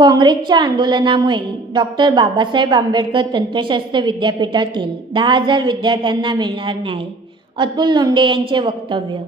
काँग्रेसच्या आंदोलनामुळे डॉक्टर बाबासाहेब आंबेडकर तंत्रशास्त्र विद्यापीठातील दहा हजार विद्यार्थ्यांना मिळणार न्याय अतुल लोंढे यांचे वक्तव्य.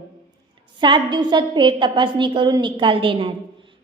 सात दिवसात फेर तपासणी करून निकाल देणार.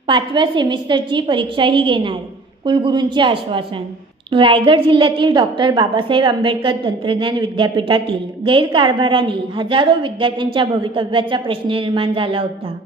पाचव्या सेमिस्टरची परीक्षाही घेणार कुलगुरूंचे आश्वासन. रायगड जिल्ह्यातील डॉक्टर बाबासाहेब आंबेडकर तंत्रज्ञान विद्यापीठातील गैरकारभाराने हजारो विद्यार्थ्यांच्या भवितव्याचा प्रश्न निर्माण झाला होता.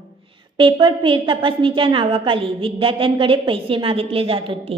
पेपर फेर तपासणीच्या नावाखाली विद्यार्थ्यांकडे पैसे मागितले जात होते.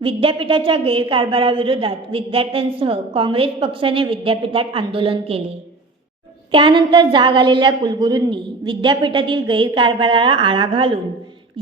विद्यापीठाच्या गैरकारभाराविरोधात विद्यार्थ्यांसह काँग्रेस पक्षाने विद्यापीठात आंदोलन केले. त्यानंतर जाग आलेल्या कुलगुरूंनी विद्यापीठातील गैरकारभाराला आळा घालून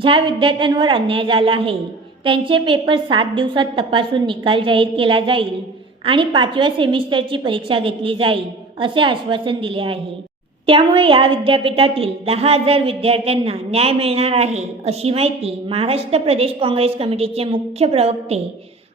ज्या विद्यार्थ्यांवर अन्याय झाला आहे त्यांचे पेपर सात दिवसात तपासून निकाल जाहीर केला जाईल आणि पाचव्या सेमिस्टरची परीक्षा घेतली जाईल असे आश्वासन दिले आहे. त्यामुळे या विद्यापीठातील दहा हजार विद्यार्थ्यांना न्याय मिळणार आहे अशी माहिती महाराष्ट्र प्रदेश काँग्रेस कमिटीचे मुख्य प्रवक्ते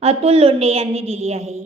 अतुल लोंढे यांनी दिली आहे.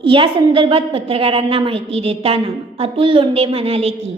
या संदर्भात पत्रकारांना माहिती देताना अतुल लोंढे म्हणाले की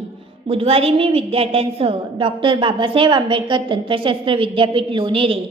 बुधवारी मी विद्यार्थ्यांसह डॉक्टर बाबासाहेब आंबेडकर तंत्रशास्त्र विद्यापीठ लोणेरे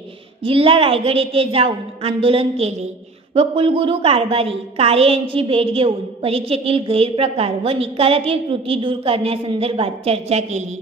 जिल्हा रायगड येथे जाऊन आंदोलन केले. व कुलगुरू कारभारी काळे यांची भेट घेऊन परीक्षेतील गैरप्रकार व निकालातील त्रुटी दूर करण्यासंदर्भात चर्चा केली.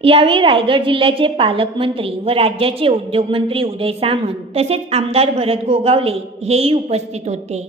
यावेळी रायगड जिल्ह्याचे पालकमंत्री व राज्याचे उद्योगमंत्री उदय सामंत तसेच आमदार भरत गोगावले हेही उपस्थित होते.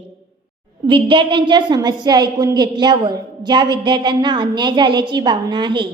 विद्यार्थ्यांच्या समस्या ऐकून घेतल्यावर ज्या विद्यार्थ्यांना अन्याय झाल्याची भावना आहे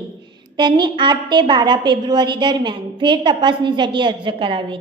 त्यांनी आठ ते बारा फेब्रुवारी दरम्यान फेर तपासणीसाठी अर्ज करावेत.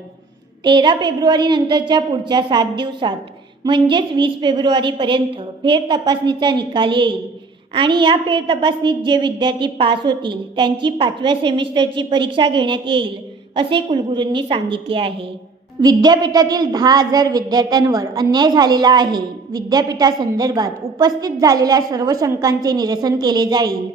तेरा फेब्रुवारीनंतरच्या पुढच्या सात दिवसात म्हणजेच वीस फेब्रुवारीपर्यंत फेर तपासणीचा निकाल येईल. आणि या फेर तपासणीत जे विद्यार्थी पास होतील त्यांची पाचव्या सेमिस्टरची परीक्षा घेण्यात येईल असे कुलगुरूंनी सांगितले आहे. विद्यापीठातील दहा हजार विद्यार्थ्यांवर अन्याय झालेला आहे. विद्यापीठासंदर्भात उपस्थित झालेल्या सर्व शंकांचे निरसन केले जाईल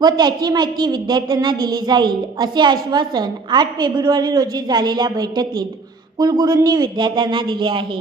व त्याची माहिती विद्यार्थ्यांना दिली जाईल असे आश्वासन आठ फेब्रुवारी रोजी झालेल्या बैठकीत कुलगुरूंनी विद्यार्थ्यांना दिले आहे.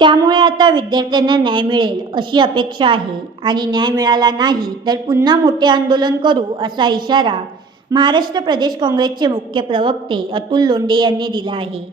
त्यामुळे आता विद्यार्थ्यांना न्याय मिळेल अशी अपेक्षा आहे. आणि न्याय मिळाला नाही तर पुन्हा मोठे आंदोलन करू असा इशारा महाराष्ट्र प्रदेश काँग्रेसचे मुख्य प्रवक्ते अतुल लोंढे यांनी दिला आहे.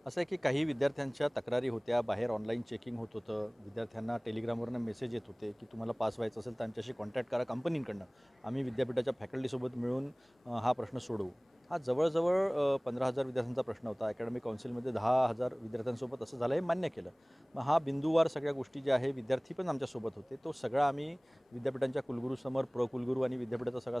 असं आहे की काही विद्यार्थ्यांच्या तक्रारी होत्या बाहेर ऑनलाईन चेकिंग होत होतं. विद्यार्थ्यांना टेलिग्रामवरनं मेसेज येत होते की तुम्हाला पास व्हायचं असेल तर आमच्याशी कॉन्टॅक्ट करा कंपनींकडनं आम्ही विद्यापीठाच्या फॅकल्टीसोबत मिळून हा प्रश्न सोडवू. हा जवळजवळ पंधरा हजार विद्यार्थ्यांचा प्रश्न होता. अकॅडमिक काउन्सिलमध्ये दहा हजार विद्यार्थ्यांसोबत असं झालं हे मान्य केलं. मग हा बिंदूवार सगळ्या गोष्टी ज्या आहे विद्यार्थी पण आमच्यासोबत होते. तो सगळा आम्ही विद्यापीठांच्या कुलगुरूसमोर प्र कुलगुरू आणि विद्यापीठाचा सगळा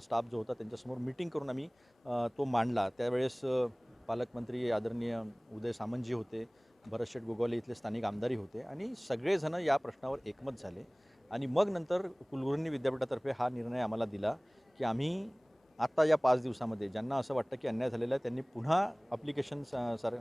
स्टाफ जो होता त्यांच्यासमोर मिटिंग करून आम्ही तो मांडला. त्यावेळेस पालकमंत्री आदरणीय उदय सामंतजी होते भरतशेठ गोगावले इथले स्थानिक आमदारी होते आणि सगळेजणं या प्रश्नावर एकमत झाले. आणि मग नंतर कुलगुरूंनी विद्यापीठातर्फे हा निर्णय आम्हाला दिला की आम्ही आत्ता या पाच दिवसामध्ये ज्यांना असं वाटतं की अन्याय झालेला आहे त्यांनी पुन्हा अप्लिकेशन सर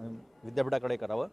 विद्यापीठाकडे करावं.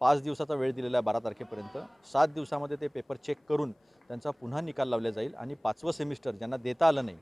पाच दिवसाचा वेळ दिलेला आहे बारा तारखेपर्यंत. सात दिवसामध्ये ते पेपर चेक करून त्यांचा पुन्हा निकाल लावला जाईल आणि पाचवं सेमिस्टर ज्यांना देता आलं नाही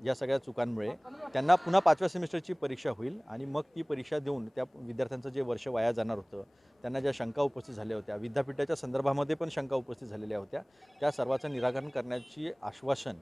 या सगळ्या चुकांमुळे त्यांना पुन्हा पाचव्या सेमिस्टरची परीक्षा होईल आणि मग ती परीक्षा देऊन त्या विद्यार्थ्यांचं जे वर्ष वाया जाणार होतं त्यांना ज्या शंका उपस्थित झाल्या होत्या विद्यापीठाच्या संदर्भामध्ये पण शंका उपस्थित झालेल्या होत्या त्या सर्वाचं निराकरण करण्याची आश्वासन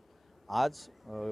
आज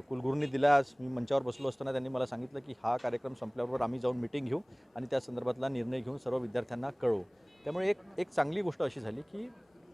कुलगुरूंनी दिला. आज मी मंचावर बसलो असताना त्यांनी मला सांगितलं की हा कार्यक्रम संपल्याबरोबर आम्ही जाऊन मिटिंग घेऊ आणि त्या संदर्भातला निर्णय घेऊन सर्व विद्यार्थ्यांना कळवू. त्यामुळे एक एक चांगली गोष्ट अशी झाली की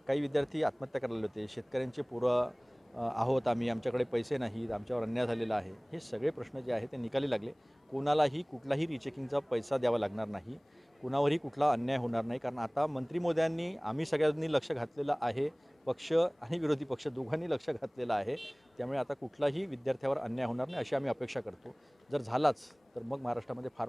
काही विद्यार्थी आत्महत्या करायला होते. शेतकऱ्यांचे पुरं आहोत आम्ही आमच्याकडे पैसे नाहीत आमच्यावर अन्याय झालेला आहे. हे सगळे प्रश्न जे आहे ते निकाली लागले. कोणालाही कुठलाही रिचेकिंगचा पैसा द्यावा लागणार नाही. कुणावरही कुठला अन्याय होणार नाही. कारण आता मंत्री मोद्यांनी आम्ही सगळ्यांनी लक्ष घातलेलं आहे. पक्ष आणि विरोधी पक्ष दोघांनी लक्ष घातलेलं आहे. त्यामुळे आता कुठलाही विद्यार्थ्यावर अन्याय होणार नाही अशी आम्ही अपेक्षा करतो. जर झालाच तर मग महाराष्ट्रामध्ये फार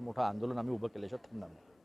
मोठं आंदोलन आम्ही उभं केल्याशिवाय थांबणार नाही.